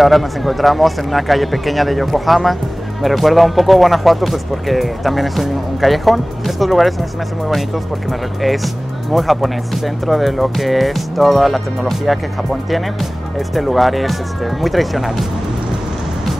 ahora nos encontramos en una calle pequeña de Yokohama. Me recuerda un poco a Guanajuato pues porque también es un, callejón. Estos lugares me hacen muy bonitos porque es muy japonés. Dentro de lo que es toda la tecnología que Japón tiene, este lugar es este, muy tradicional.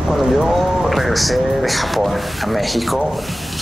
Cuando yo regresé de Japón a México,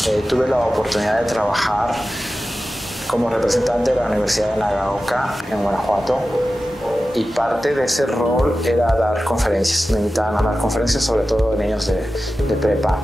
eh, tuve la oportunidad de trabajar como representante de la Universidad de Nagaoka en Guanajuato y parte de ese rol era dar conferencias. Me invitaban a dar conferencias sobre todo de niños de, de prepa.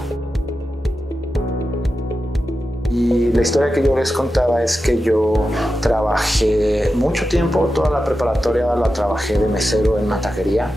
Y la historia que yo les contaba es que yo trabajé mucho tiempo, toda la preparatoria la trabajé de mesero en una taquería,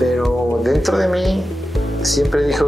pero dentro de mí siempre dijo,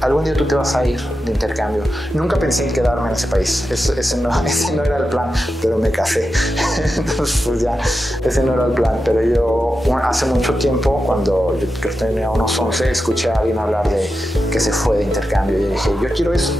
algún día tú te vas a ir de intercambio. Nunca pensé en quedarme en ese país, ese, no, ese no, era el plan, pero me casé. Entonces, pues ya, ese no era el plan. Pero yo hace mucho tiempo, cuando yo creo que tenía unos 11, escuché a alguien hablar de que se fue de intercambio y dije, yo quiero eso,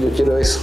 yo quiero eso.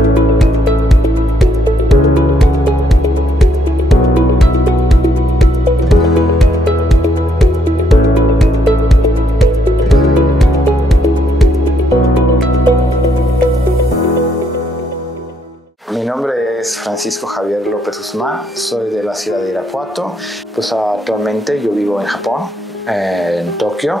Soy de la ciudad de Irapuato, pues actualmente yo vivo en Japón, en Tokio,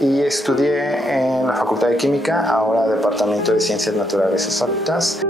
y estudié en la Facultad de Química, ahora Departamento de Ciencias Naturales Exactas.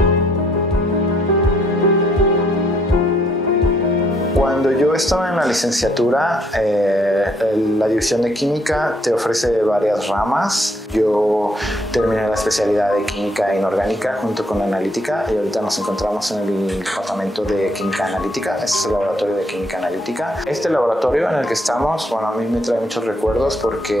Licenciatura, eh, la división de química te ofrece varias ramas. Yo terminé la especialidad de química inorgánica junto con analítica y ahorita nos encontramos en el departamento de química analítica. Este es el laboratorio de química analítica. Este laboratorio en el que estamos, bueno, a mí me trae muchos recuerdos porque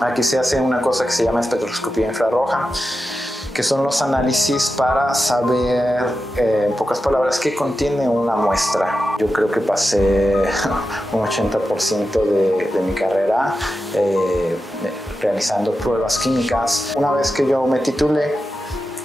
aquí se hace una cosa que se llama espectroscopía infrarroja que son los análisis para saber, eh, en pocas palabras, qué contiene una muestra. Yo creo que pasé un 80% de, de, mi carrera eh, realizando pruebas químicas. Una vez que yo me titulé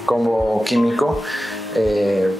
como químico, eh,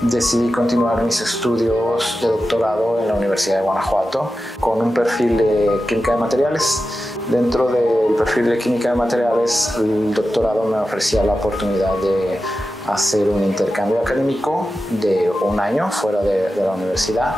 decidí continuar mis estudios de doctorado en la Universidad de Guanajuato con un perfil de química de materiales Dentro del perfil de química de materiales, el doctorado me ofrecía la oportunidad de hacer un intercambio académico de un año fuera de, la universidad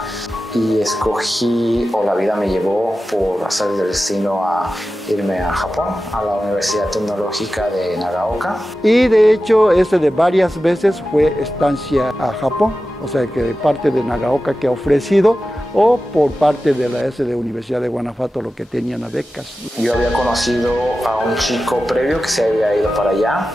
y escogí o la vida me llevó por hacer el destino a irme a Japón, a la Universidad Tecnológica de Nagaoka. Y de hecho, este de varias veces fue estancia a Japón, o sea que de parte de Nagaoka que ha ofrecido o por parte de la S de Universidad de Guanajuato lo que tenían a becas. Yo había conocido a un chico previo que se había ido para allá,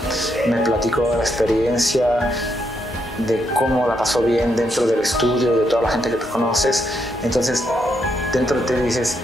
me platicó de la experiencia, de cómo la pasó bien dentro del estudio, de toda la gente que tú conoces, entonces dentro de ti dices,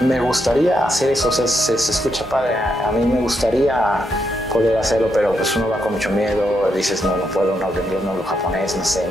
me gustaría hacer eso, se, se escucha padre, a mí me gustaría poder hacerlo, pero pues uno va con mucho miedo, dices, no, no puedo, no hablo no hablo japonés, no sé,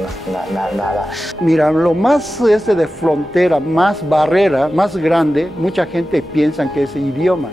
nada. Mira, lo más este de frontera, más barrera, más grande, mucha gente piensa que es idioma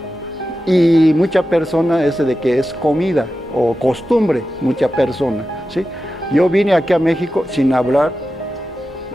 y mucha persona es de que es comida o costumbre, mucha persona, ¿sí? Yo vine aquí a México sin hablar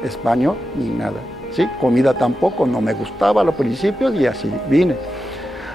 español ni nada, ¿sí? Comida tampoco, no me gustaba a los principios y así vine.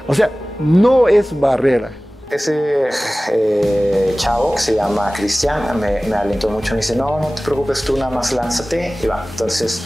O sea, no es barrera, ese eh, chavo que se llama Cristian me, me, alentó mucho, me dice, no, no te preocupes tú, nada más lánzate y va. Entonces,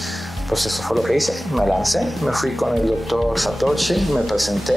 pues eso fue lo que hice, me lancé, me fui con el doctor Satoshi, me presenté,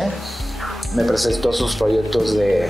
me presentó sus proyectos de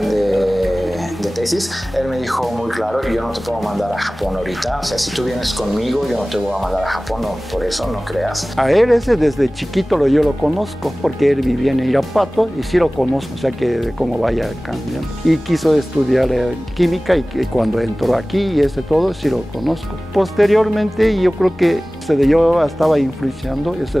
de, tesis, él me dijo muy claro, yo no te puedo mandar a Japón ahorita, o sea, si tú vienes conmigo, yo no te voy a mandar a Japón, no, por eso no creas. A él ese desde chiquito lo, yo lo conozco, porque él vivía en Irapato y sí lo conozco, o sea, que de cómo vaya cambiando. Y quiso estudiar eh, química y, cuando entró aquí y ese todo, sí lo conozco. Posteriormente, yo creo que este, de yo estaba influenciando este,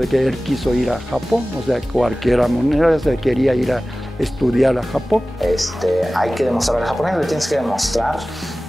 de que él quiso ir a Japón, o sea, cualquier manera este, quería ir a estudiar a Japón. Este, hay que demostrar al japonés, le tienes que demostrar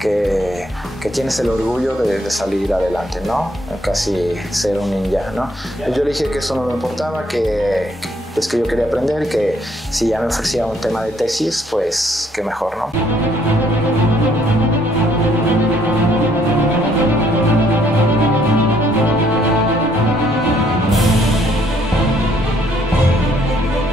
que, que, tienes el orgullo de, de, salir adelante, ¿no? Casi ser un ninja, ¿no? Yo le dije que eso no me importaba, que, pues que yo quería aprender que si ya me ofrecía un tema de tesis, pues que mejor, ¿no?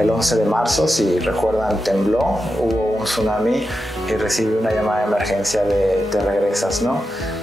El 11 de marzo, si recuerdan, tembló, hubo un tsunami y recibí una llamada de emergencia de te regresas, ¿no?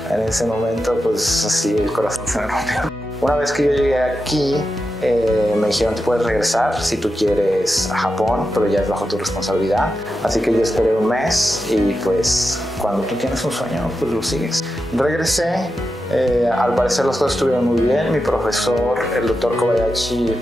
En ese momento, pues así el corazón se me rompió. Una vez que yo llegué aquí, eh, me dijeron te puedes regresar si tú quieres a Japón, pero ya es bajo tu responsabilidad. Así que yo esperé un mes y pues cuando tú tienes un sueño, pues lo sigues. Regresé, eh, al parecer las cosas estuvieron muy bien. Mi profesor, el doctor Kobayashi,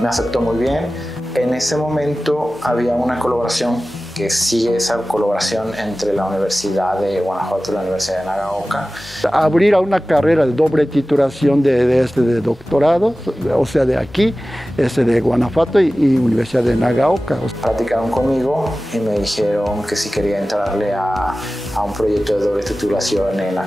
me aceptó muy bien. En ese momento había una colaboración que sigue esa colaboración entre la Universidad de Guanajuato y la Universidad de Nagaoka. Abrir a una carrera de doble titulación de, este de doctorado, o sea, de aquí, este de Guanajuato y, y Universidad de Nagaoka. Platicaron conmigo y me dijeron que si quería entrarle a, a un proyecto de doble titulación en la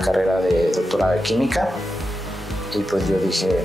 carrera de doctorado de química. Y pues yo dije,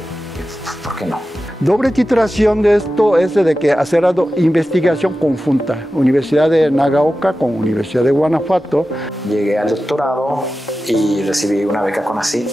¿por qué no? Doble titulación de esto es de que hacer investigación conjunta, Universidad de Nagaoka con Universidad de Guanajuato. Llegué al doctorado y recibí una beca con ACID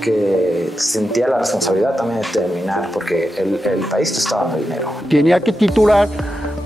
que sentía la responsabilidad también de terminar porque el, el país te está dando dinero. Tenía que titular,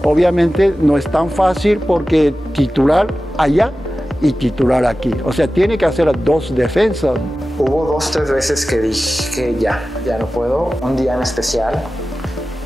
obviamente no es tan fácil porque titular allá y titular aquí. O sea, tiene que hacer dos defensas. Hubo dos, tres veces que dije ya, ya no puedo. Un día en especial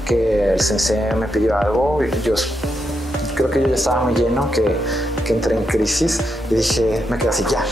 que el sensei me pidió algo y yo creo que yo ya estaba muy lleno, que, que entré en crisis y dije, me quedé así, ya,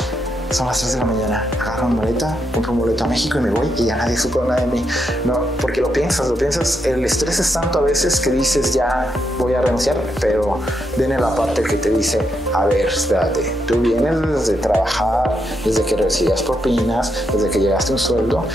son las 3 de la mañana, agarro una maleta, compro un boleto a México y me voy y ya nadie supo nada de mí. No, porque lo piensas, lo piensas, el estrés es tanto a veces que dices ya voy a renunciar, pero viene la parte que te dice, a ver, espérate, tú vienes desde trabajar, desde que recibías propinas, desde que llegaste a un sueldo,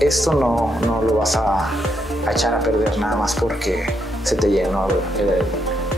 esto no, no lo vas a, a, echar a perder nada más porque se te llenó el, el,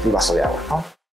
el vaso de agua, ¿no?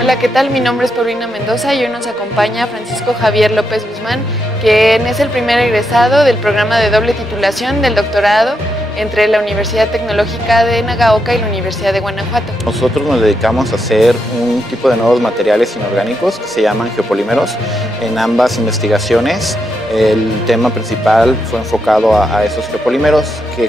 Hola, ¿qué tal? Mi nombre es Paulina Mendoza y hoy nos acompaña Francisco Javier López Guzmán, quien es el primer egresado del programa de doble titulación del doctorado entre la Universidad Tecnológica de Nagaoka y la Universidad de Guanajuato. Nosotros nos dedicamos a hacer un tipo de nuevos materiales inorgánicos que se llaman geopolímeros en ambas investigaciones. El tema principal fue enfocado a, a esos geopolímeros, que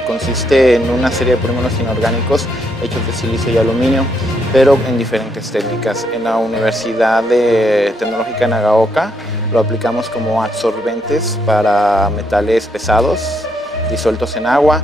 consiste en una serie de polímeros inorgánicos hechos de silicio y aluminio, pero en diferentes técnicas. En la Universidad de Tecnológica Nagaoka lo aplicamos como absorbentes para metales pesados disueltos en agua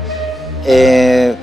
eh,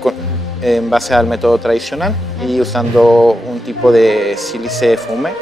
en base al método tradicional y usando un tipo de sílice fume.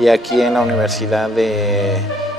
Y aquí en la Universidad de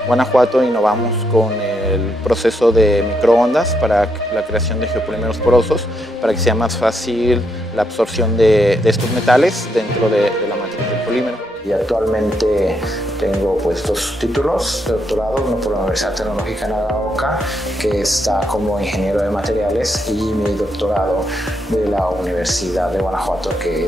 Guanajuato innovamos con el proceso de microondas para la creación de geopolímeros porosos para que sea más fácil la absorción de, estos metales dentro de, la matriz del polímero y actualmente tengo pues dos títulos de doctorado, uno por la Universidad Tecnológica de Nagaoka, que está como ingeniero de materiales, y mi doctorado de la Universidad de Guanajuato, que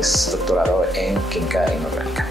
es doctorado en química inorgánica.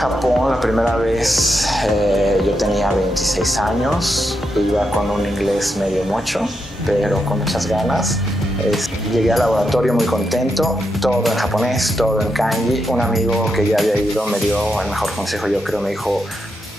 Japón la primera vez, eh, yo tenía 26 años, iba con un inglés medio mocho, pero con muchas ganas. Es, llegué al laboratorio muy contento, todo en japonés, todo en kanji. Un amigo que ya había ido me dio el mejor consejo, yo creo, me dijo,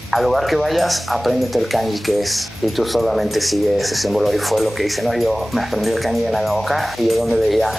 al lugar que vayas, apréndete el kanji que es y tú solamente sigues ese símbolo y fue lo que hice, ¿no? Yo me aprendí el kanji en Nagaoka y yo donde veía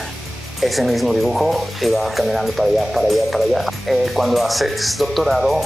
ese mismo dibujo iba caminando para allá, para allá, para allá. Eh, cuando haces doctorado,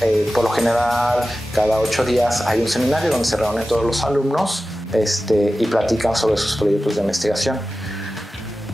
eh, por lo general, cada ocho días hay un seminario donde se reúnen todos los alumnos este, y platican sobre sus proyectos de investigación.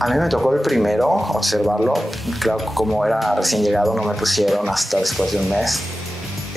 A mí me tocó el primero observarlo, claro, como era recién llegado no me pusieron hasta después de un mes y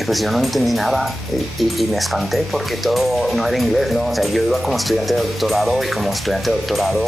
pues yo no entendí nada y, me espanté porque todo no era inglés, ¿no? O sea, yo iba como estudiante de doctorado y como estudiante de doctorado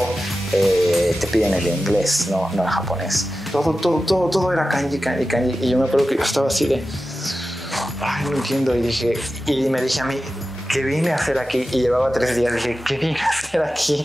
eh, te piden el inglés, no, no el japonés. Todo, todo, todo, todo era kanji, kanji, kanji. Y yo me acuerdo que yo estaba así de, ay, no entiendo. Y dije, y me dije a mí, ¿qué vine a hacer aquí? Y llevaba tres días, dije, ¿qué vine a hacer aquí?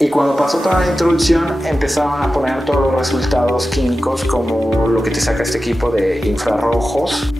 Y cuando pasó toda la introducción, empezaban a poner todos los resultados químicos como lo que te saca este equipo de infrarrojos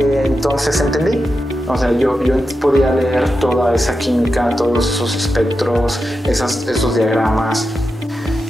y entonces entendí. O sea, yo, yo podía leer toda esa química, todos esos espectros, esas, esos diagramas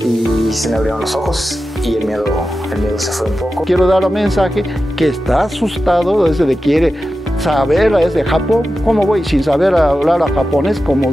y se me abrieron los ojos y el miedo, el miedo se fue un poco. Quiero dar un mensaje que está asustado desde que quiere saber desde Japón, ¿cómo voy? Sin saber hablar a japonés, como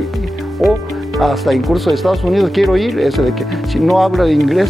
o hasta incluso de Estados Unidos quiero ir, ese de que si no habla inglés,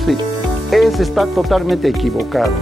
ese está totalmente equivocado.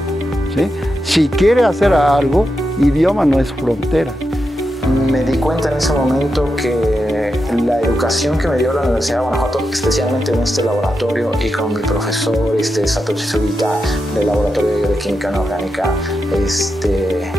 ¿sí? Si quiere hacer algo, idioma no es frontera. Me di cuenta en ese momento que la educación que me dio la Universidad de Guanajuato, especialmente en este laboratorio y con mi profesor este, Satoshi Sugita del Laboratorio de Química Inorgánica, este,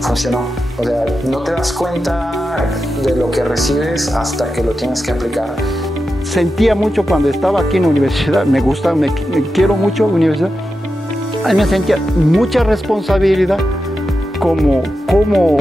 funcionó. O sea, no te das cuenta de lo que recibes hasta que lo tienes que aplicar. Sentía mucho cuando estaba aquí en la universidad, me gusta, me, quiero mucho la universidad, a mí me sentía mucha responsabilidad como cómo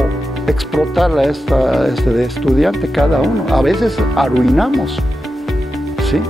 explotar a esta, este de estudiante cada uno. A veces arruinamos, ¿sí?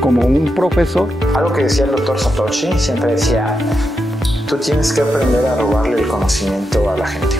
Como un profesor. Algo que decía el doctor Satoshi, siempre decía, tú tienes que aprender a robarle el conocimiento a la gente.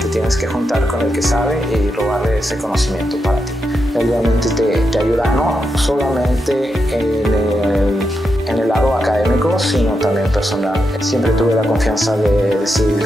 Te tienes que juntar con el que sabe y robarle ese conocimiento para ti. Él realmente te, te ayuda no solamente en el en el lado académico, sino también personal. Siempre tuve la confianza de decir,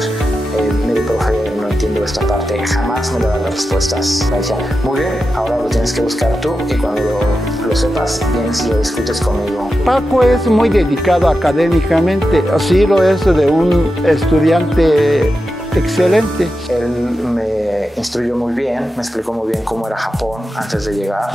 eh, mire, profe, no entiendo esta parte, jamás me da las respuestas. Me decía, muy bien, ahora lo tienes que buscar tú y cuando lo, sepas, vienes y lo discutes conmigo. Paco es muy dedicado académicamente, así lo es de un estudiante excelente. Él me instruyó muy bien, me explicó muy bien cómo era Japón antes de llegar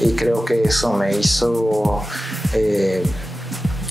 y creo que eso me hizo... Eh,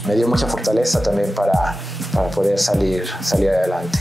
me dio mucha fortaleza también para, para poder salir, salir adelante.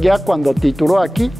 Ya cuando tituló aquí,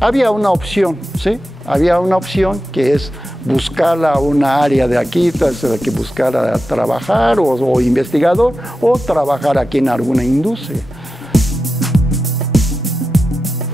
había una opción, ¿sí? Había una opción que es buscar a una área de aquí, entonces que buscar a trabajar o, o, investigador o trabajar aquí en alguna industria.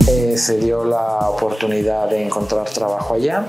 Eh, se dio la oportunidad de encontrar trabajo allá,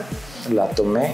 la tomé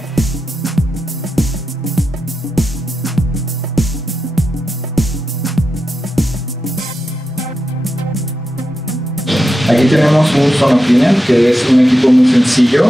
Aquí tenemos un Sonocleaner, que es un equipo muy sencillo,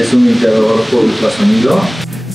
es un limpiador por ultrasonido.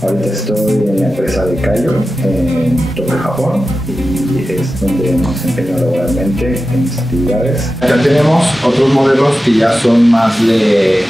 Ahorita estoy en la empresa de Cayo, en Tokio, Japón, y es donde nos desempeño laboralmente en mis actividades. Acá tenemos otros modelos que ya son más de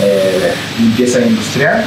eh, limpieza industrial,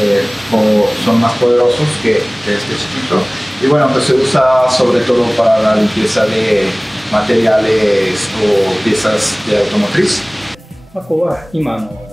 eh, o son más poderosos que, que este chiquito. Y bueno, pues se usa sobre todo para la limpieza de materiales o piezas de automotriz? まあ、ここは今の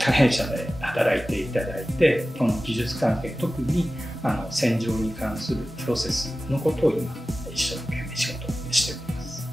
加減者で働いていただいてこの技術関係特にあの洗浄に関するプロセスのことを今一生懸命仕事しております、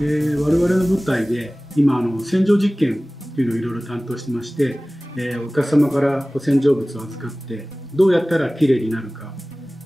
えー、我々の部隊で今あの洗浄実験というのをいろいろ担当してまして、えー、お客様から洗浄物を預かってどうやったらきれいになるか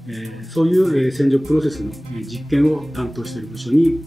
えそういう洗浄プロセスの実験を担当している部署に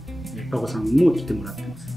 パコさんも来てもらってます。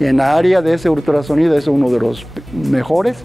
En la área de ese ultrasonido es uno de los mejores.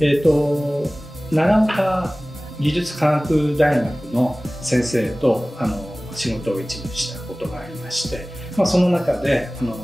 えっ、と長岡技術科学大学の先生とあの仕事を一部したことがありまして、まあ、その中であの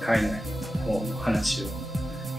海外の方の話を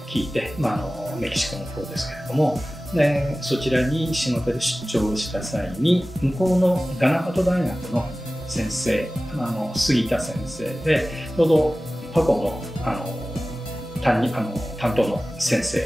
聞いて、まあ、あのメキシコの方ですけれどもでそちらに仕事で出張した際に向こうのガナファト大学の先生あの杉田先生でちょうどパコのあの担任あの担当の先生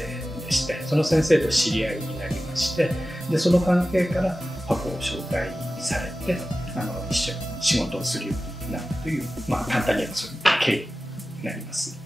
でしてその先生と知り合いになりましてでその関係からパコを紹介されてあの一緒に仕事をするようになったという、まあ、簡単に言えばそういう経緯になります。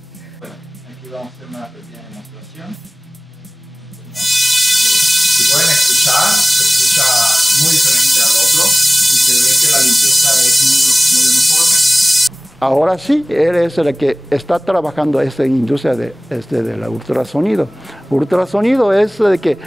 Ahora sí, él es el que está trabajando esta industria de, este, del ultrasonido. Ultrasonido es de que,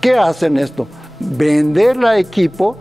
¿qué hacen esto? Vender el equipo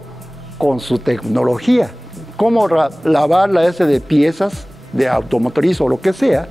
con su tecnología. Cómo lavar la S de piezas de automotriz o lo que sea,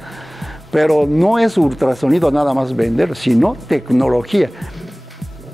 pero no es ultrasonido nada más vender, sino tecnología.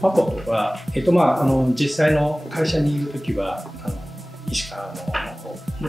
パポは、えっとまあ、あの実際の会社にいる時はあの石川の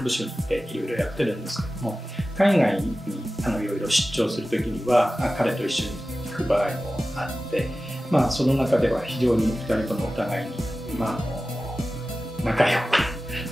部署に行っていろいろやってるんですけども海外にあのいろいろ出張する時には彼と一緒に行く場合もあって、まあ、その中では非常に2人ともお互いに、まあ、仲良く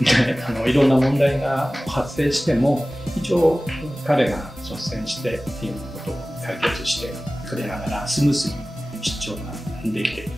あのいろんな問題が発生しても一応彼が率先してっていうことを解決してくれながらスムースに出張ができている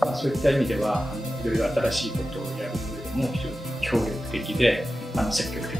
と、まあ、そういった意味ではあのいろいろ新しいことをやる上でも非常に協力的であの積極的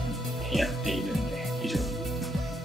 にやっているので非常に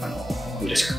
あの嬉しく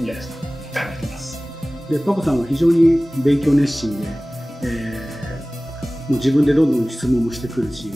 皆さん考えてます。でパコさんは非常に勉強熱心で、えー、もう自分でどんどん質問もしてくるし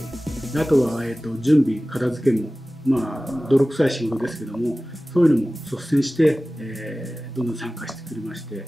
あとは、えーと、準備片付けもまあ泥臭い仕事ですけどもそういうのも率先して、えー、どんどん参加してくれまして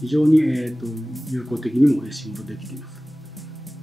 非常に、えーと、有効的にも仕事できています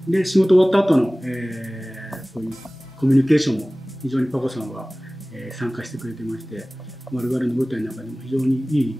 で仕事終わった後の、えー、そういうコミュニケーションも非常にパコさんは、えー、参加してくれてまして我々の舞台の中でも非常にいい、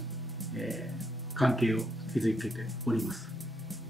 えー、関係を築けております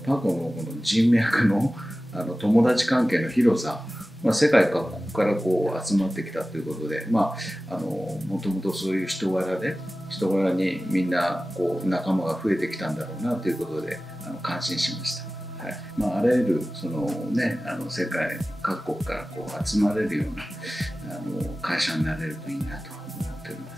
パコのこの人脈のあの友達関係の広さまあ、世界各国からこう集まってきたということで、まあ、あのもともとそういう人柄で人柄にみんなこう仲間が増えてきたんだろうなということであの感心しました。はいまあ、あらゆるその、ね、あの世界各国からこう集まれるようなあの会社になれるといいなと思っておりま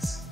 す。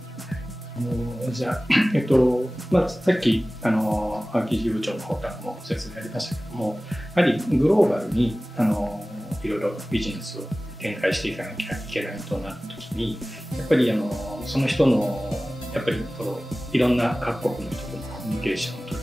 あのじゃあ、えっとまあ、さっきあの秋事部長の方からも説明ありましたけどもやはりグローバルにあのいろいろビジネスを展開していかなきゃいけないとなった時にやっぱりあのその人のやっぱりこのいろんな各国の人とのコミュニケーションを取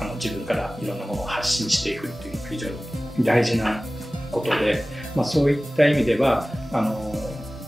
あの自分からいろんなものを発信していくっていうのが非常に大事なことで、まあ、そういった意味ではあの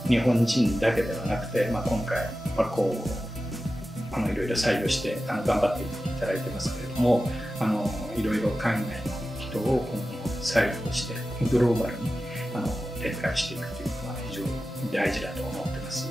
日本人だけではなくて、まあ、今回まあこうあのいろいろ採用してあの頑張っていただいてますけれどもあのいろいろ海外の人を今後採用してグローバルにあの展開していくというのは非常に大事だと思ってます。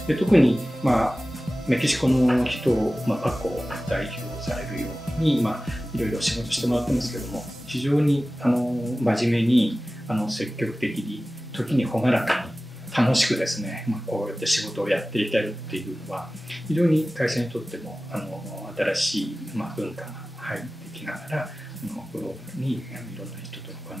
で特に、まあ、メキシコの人を、まあ、パコを代表されるように、まあ、いろいろ仕事してもらってますけども非常にあの真面目にあの積極的に時に朗らかに楽しくですね、まあ、こうやって仕事をやっていけるっていうのは非常に会社にとってもあの新しい、まあ、文化が入ってきながらのグローバルにいろんな人とのコミ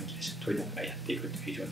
ュニケーションを取りながらやっていくという非常に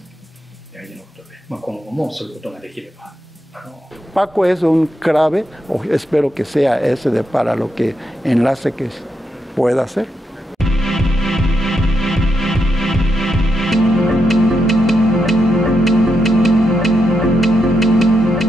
大事なことで、まあ、今後もそういうことができれば Paco es un clave, espero que sea ese de para lo que enlace que pueda hacer.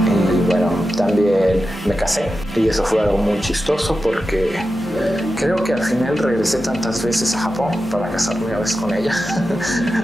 Y bueno, también me casé y eso fue algo muy chistoso porque Creo que al final regresé tantas veces a Japón para casarme a veces con ella.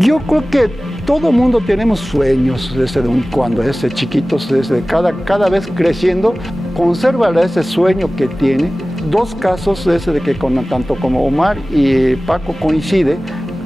Yo creo que todo mundo tenemos sueños desde cuando es chiquitos, desde cada, cada vez creciendo, conserva ese sueño que tiene. Dos casos desde de que con, tanto como Omar y Paco coincide,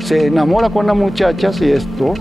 se enamora con la muchacha y esto,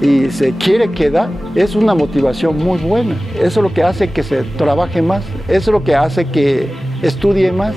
y se quiere quedar, es una motivación muy buena. Eso es lo que hace que se trabaje más, eso es lo que hace que estudie más.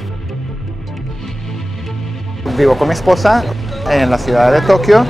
Vivo con mi esposa en la ciudad de Tokio.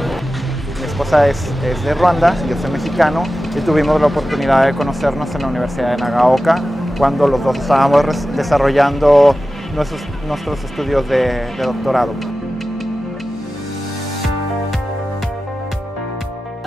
Esposa es, de Ruanda, yo soy mexicano y tuvimos la oportunidad de conocernos en la Universidad de Nagaoka cuando los dos estábamos desarrollando nuestros, nuestros estudios de, de doctorado.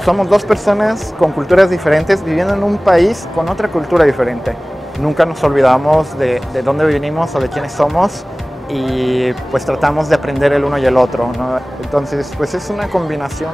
Somos dos personas con culturas diferentes viviendo en un país con otra cultura diferente. nunca nos olvidamos de, de dónde venimos o de quiénes somos y pues tratamos de aprender el uno y el otro. ¿no? Entonces, pues es una combinación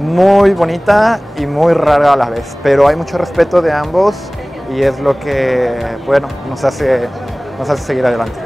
muy bonita y muy rara a la vez, pero hay mucho respeto de ambos y es lo que, bueno, nos hace, nos hace seguir adelante.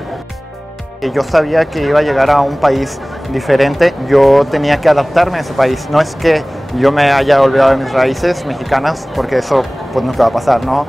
Yo sabía que iba a llegar a un país diferente, yo tenía que adaptarme a ese país. No es que yo me haya olvidado de mis raíces mexicanas, porque eso pues nunca va a pasar, ¿no?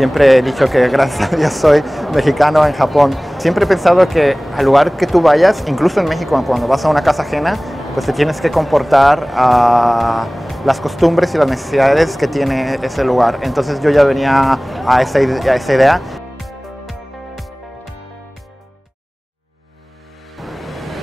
Siempre he dicho que gracias a Dios soy mexicano en Japón. Siempre he pensado que al lugar que tú vayas, incluso en México, cuando vas a una casa ajena, pues te tienes que comportar a las costumbres y las necesidades que tiene ese lugar. Entonces yo ya venía a esa, idea.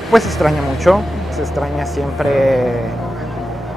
Pues se extraña mucho, se extraña siempre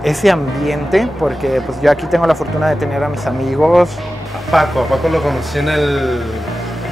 ese ambiente, porque pues yo aquí tengo la fortuna de tener a mis amigos. A Paco, a Paco lo conocí en el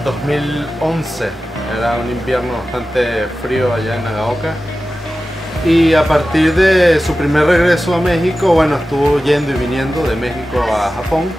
2011, era un invierno bastante frío allá en Nagaoka. Y a partir de su primer regreso a México, bueno, estuvo yendo y viniendo de México a Japón.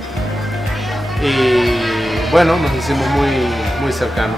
Y bueno, nos hicimos muy, muy cercanos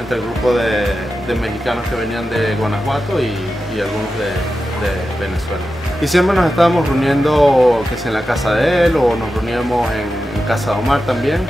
entre el grupo de, mexicanos que venían de Guanajuato y, algunos de, Venezuela. Y siempre nos estábamos reuniendo, que es en la casa de él, o nos reuníamos en, en casa de Omar también.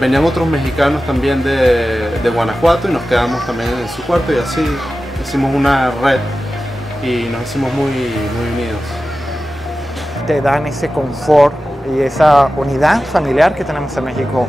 Venían otros mexicanos también de, de Guanajuato y nos quedamos también en su cuarto y así hicimos una red y nos hicimos muy, muy unidos. Te dan ese confort y esa unidad familiar que tenemos en México.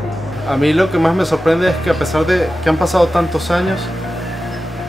A mí lo que más me sorprende es que a pesar de que han pasado tantos años,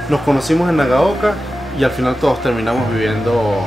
nos conocimos en Nagaoka y al final todos terminamos viviendo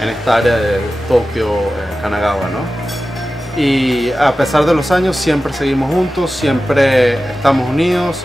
en esta área de Tokio, eh, Kanagawa, ¿no? Y a pesar de los años siempre seguimos juntos, siempre estamos unidos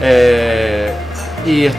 eh, y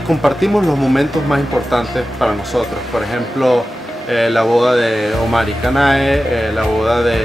compartimos los momentos más importantes para nosotros. Por ejemplo, eh, la boda de Omar y Kanae, la boda de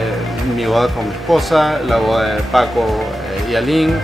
mi boda con mi esposa, la boda de Paco y Aline,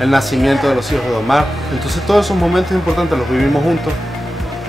el nacimiento de los hijos de Omar. Entonces todos esos momentos importantes los vivimos juntos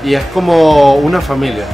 y es como una familia.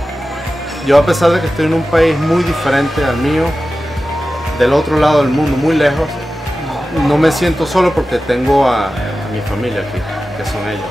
Yo a pesar de que estoy en un país muy diferente al mío, del otro lado del mundo, muy lejos, no me siento solo porque tengo a, mi familia aquí, que son ellos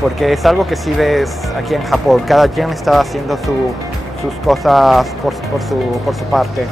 porque es algo que sí ves aquí en Japón. Cada quien está haciendo su, sus cosas por, su, por su parte.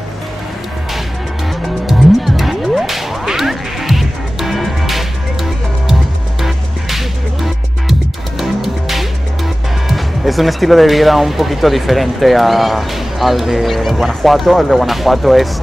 Es un estilo de vida un poquito diferente al de Guanajuato. El de Guanajuato es,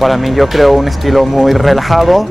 para mí, yo creo, un estilo muy relajado.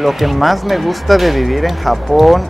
Lo que más me gusta de vivir en Japón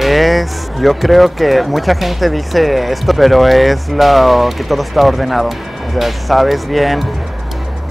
es, yo creo que mucha gente dice esto, pero es lo que todo está ordenado. O sea, sabes bien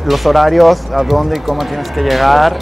los horarios, a dónde y cómo tienes que llegar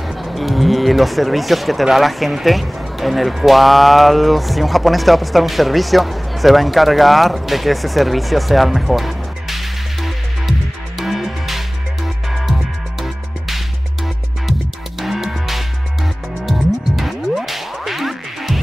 y los servicios que te da la gente, en el cual si un japonés te va a prestar un servicio, se va a encargar de que ese servicio sea el mejor.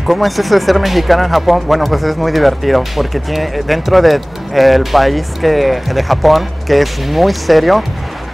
¿Cómo es eso de ser mexicano en Japón? Bueno, pues es muy divertido porque tiene, dentro del de, país que, de Japón, que es muy serio,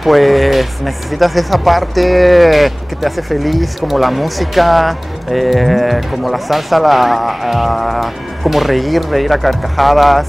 pues necesitas esa parte que te hace feliz, como la música, eh, como la salsa, como reír, reír a carcajadas.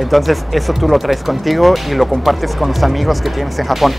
Entonces eso tú lo traes contigo y lo compartes con los amigos que tienes en Japón.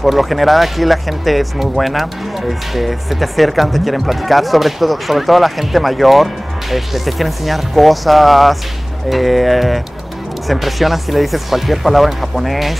Por lo general aquí la gente es muy buena, este, se te acercan, te quieren platicar, sobre todo, sobre todo la gente mayor, este, te quiere enseñar cosas, eh, se impresionan si le dices cualquier palabra en japonés,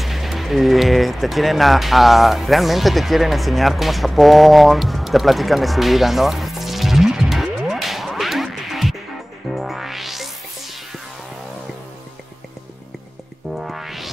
y te quieren a, realmente te quieren enseñar cómo es Japón, te platican de su vida, ¿no?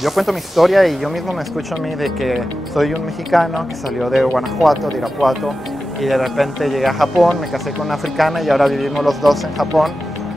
Yo cuento mi historia y yo mismo me escucho a mí de que soy un mexicano que salió de Guanajuato, de Irapuato, y de repente llegué a Japón, me casé con una africana y ahora vivimos los dos en Japón.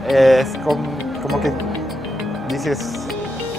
Es como que dices,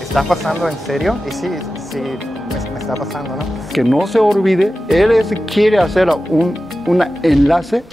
¿está pasando en serio? Y sí, sí, me, me está pasando, ¿no? Que no se olvide, él es, quiere hacer un una enlace,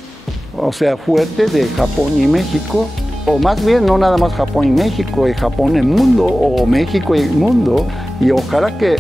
o sea, fuerte de Japón y México, o más bien no nada más Japón y México, y Japón el mundo, o México y el mundo, y ojalá que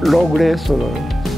logre eso,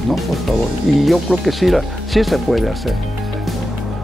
¿no? Por favor. Y yo creo que sí, sí se puede hacer.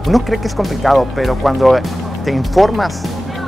Uno cree que es complicado, pero cuando te informas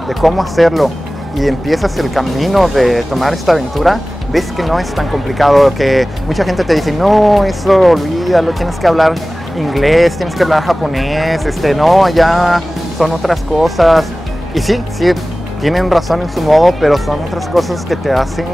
de cómo hacerlo y empiezas el camino de tomar esta aventura, ves que no es tan complicado, que mucha gente te dice, no, eso olvídalo, tienes que hablar inglés, tienes que hablar japonés, este, no, ya son otras cosas. Y sí, sí, tienen razón en su modo, pero son otras cosas que te hacen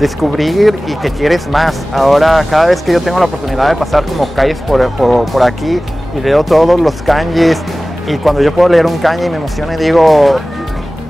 descubrir y que quieres más. Ahora, cada vez que yo tengo la oportunidad de pasar como calles por, por, aquí y veo todos los kanjis, y cuando yo puedo leer un kanji me emociona y digo,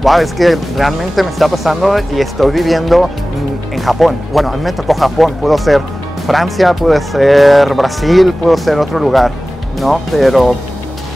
wow, es que realmente me está pasando y estoy viviendo en Japón. Bueno, a mí me tocó Japón, pudo ser Francia, puede ser Brasil, pudo ser otro lugar, ¿no? Pero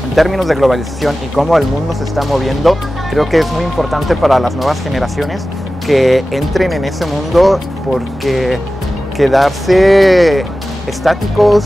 en términos de globalización y cómo el mundo se está moviendo, creo que es muy importante para las nuevas generaciones que entren en ese mundo porque quedarse estáticos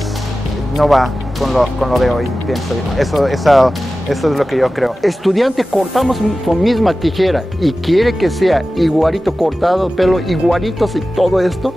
no va con lo, con lo de hoy, pienso. Eso, eso, eso es lo que yo creo. Estudiante, cortamos con misma tijera y quiere que sea igualito cortado, pelo igualitos y todo esto,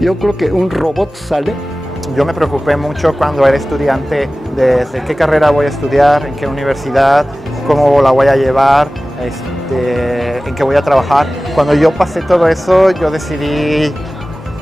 yo creo que un robot sale yo me preocupé mucho cuando era estudiante de, qué carrera voy a estudiar, en qué universidad, cómo la voy a llevar, este, en qué voy a trabajar. Cuando yo pasé todo eso, yo decidí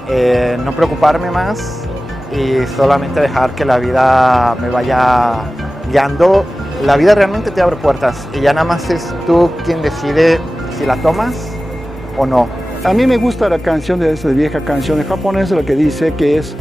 eh, no preocuparme más y solamente dejar que la vida me vaya guiando. La vida realmente te abre puertas y ya nada más es tú quien decide si la tomas o no. A mí me gusta la canción de esa vieja canción japonesa, lo que dice que es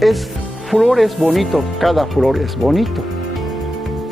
es flores bonito, cada flor es bonito.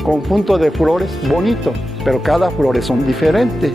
Conjunto de flores bonito, pero cada flor son diferentes.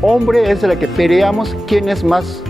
Hombre es el que peleamos quién es más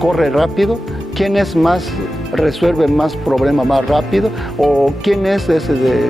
corre rápido, quién es más resuelve más problemas más rápido o quién es ese de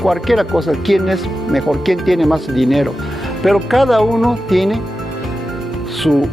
cualquier cosa, quién es mejor, quién tiene más dinero. Pero cada uno tiene su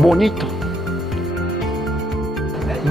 bonito.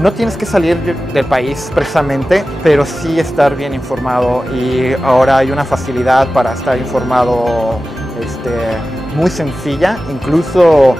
No tienes que salir del país precisamente, pero sí estar bien informado y ahora hay una facilidad para estar informado este, muy sencilla, incluso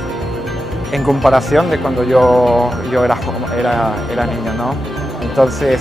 en comparación de cuando yo, yo era, era, era niño, ¿no? Entonces,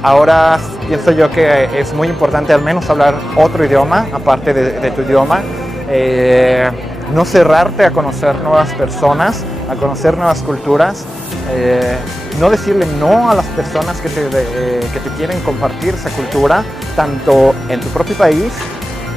ahora pienso yo que es muy importante al menos hablar otro idioma, aparte de, tu idioma, eh, no cerrarte a conocer nuevas personas, a conocer nuevas culturas, eh, no decirle no a las personas que te, eh, que te quieren compartir esa cultura, tanto en tu propio país,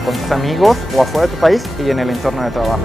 con tus amigos o afuera de tu país y en el entorno de trabajo.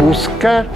Buscar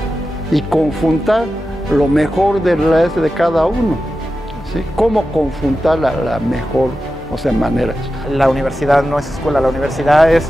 y confuntar lo mejor de, de cada uno. ¿sí? ¿Cómo confuntar la, la mejor o sea, manera? La universidad no es escuela, la universidad es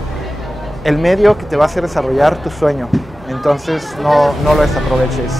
el medio que te va a hacer desarrollar tu sueño. Entonces no, no lo desaproveches.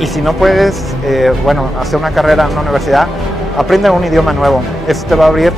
Y si no puedes, eh, bueno, hacer una carrera en una universidad, aprende un idioma nuevo. Eso te va a abrir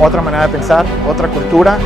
otra manera de pensar, otra cultura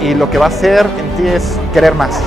y lo que va a hacer en ti es querer más.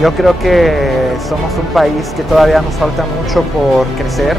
Yo creo que somos un país que todavía nos falta mucho por crecer,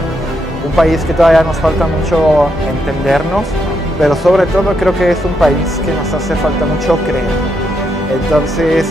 un país que todavía nos falta mucho entendernos, pero sobre todo creo que es un país que nos hace falta mucho creer. Entonces,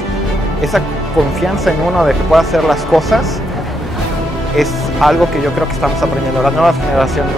esa confianza en uno de que pueda hacer las cosas es algo que yo creo que estamos aprendiendo. Las nuevas generaciones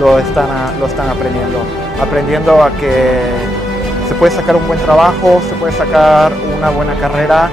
lo, están, lo están aprendiendo. Aprendiendo a que se puede sacar un buen trabajo, se puede sacar una buena carrera,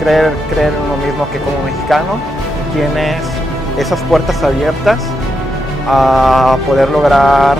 creer, creer en uno mismo que como mexicano tienes esas puertas abiertas a poder lograr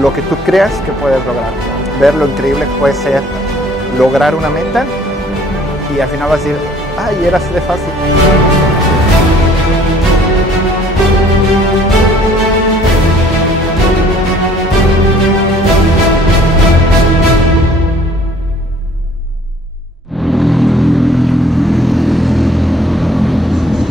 lo que tú creas que puedes lograr. Ver lo increíble que puede ser lograr una meta y al final vas a decir, ay, era así de fácil.